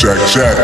Check, check.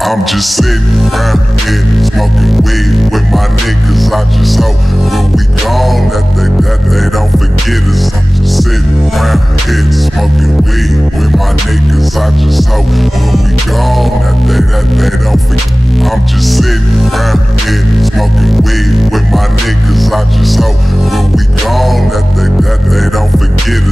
I'm just sitting around here smoking weed with my niggas. I just hope when we gone that they that they don't forget us. I'm just sitting around here smoking weed with my niggas. I just hope when we gone that they that they don't forget. I'm just sitting around here smoking weed with my niggas. I just hope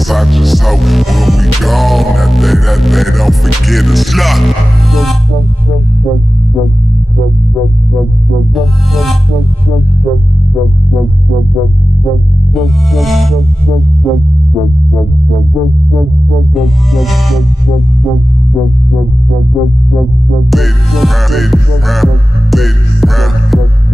niggas. I just hope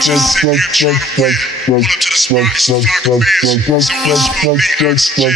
just sit here smoking weed. Pull up to the spot, some dark beers. So let's smoke me.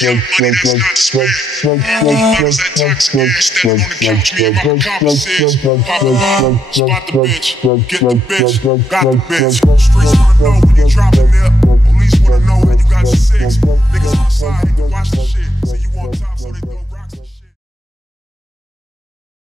Real money that's not spent. Bottles that toxic. Standing on the couch, me and my accomplices. Pop a bottle, spot the bitch. Get the bitch, got the bitch. Streets wanna know when you drop it.